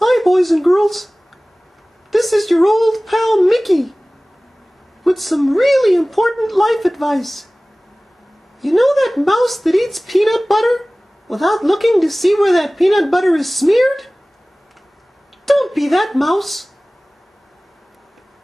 Hi, boys and girls. This is your old pal Mickey with some really important life advice. You know that mouse that eats peanut butter without looking to see where that peanut butter is smeared? Don't be that mouse.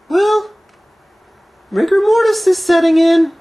Well, rigor mortis is setting in.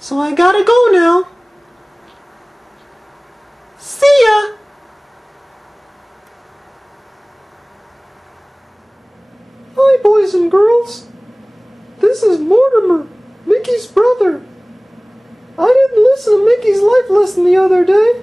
So I gotta go now. See ya! Hi, boys and girls. This is Mortimer, Mickey's brother. I didn't listen to Mickey's life lesson the other day,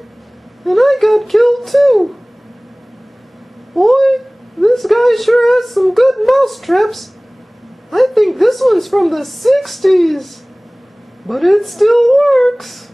and I got killed too. Boy, this guy sure has some good mouse traps. I think this one's from the 60s, but it still works.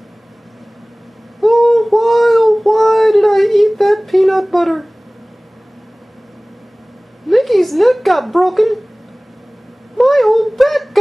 Oh, why, oh, why did I eat that peanut butter? Mickey's neck got broken.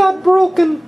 Got broken.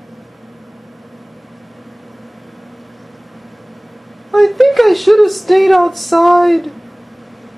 I think I should have stayed outside.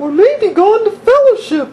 Or maybe gone to fellowship.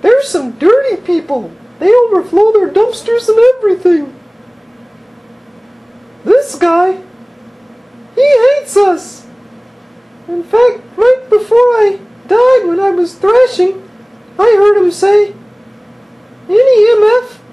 There's some dirty people. They overflow their dumpsters and everything. This guy, he hates us. In fact, right before I died when I was thrashing, I heard him say, any MF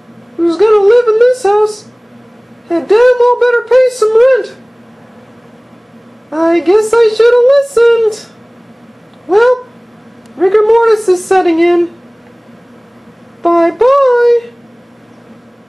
I guess I should have listened. Well, rigor mortis is setting in. Bye bye.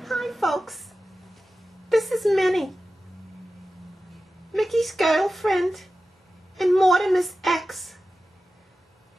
Hi, folks. This is Minnie, Mickey's girlfriend and Mortimer's ex.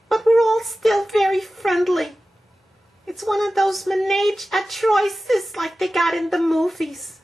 But we're all still very friendly. It's one of those menage a troises like they got in the movies.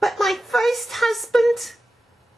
But my first husband,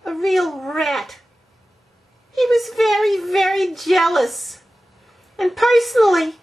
a real rat. He was very, very jealous. And personally,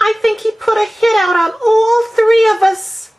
I think he put a hit out on all three of us.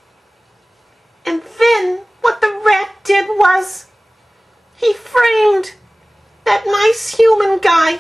And then what the rat did was he framed that nice human guy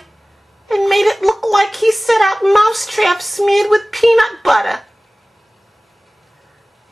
and made it look like he set out mousetraps smeared with peanut butter.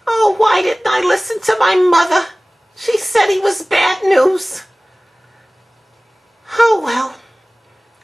Oh, why didn't I listen to my mother? She said he was bad news. Oh, well,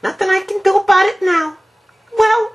nothing I can do about it now. Well,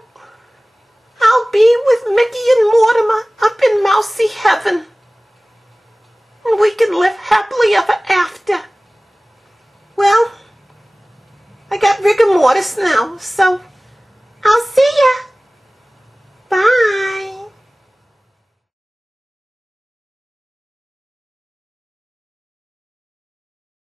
I'll be with Mickey and Mortimer up in mousy heaven. And we can live happily ever after. Well, I got rigor mortis now, so I'll see ya.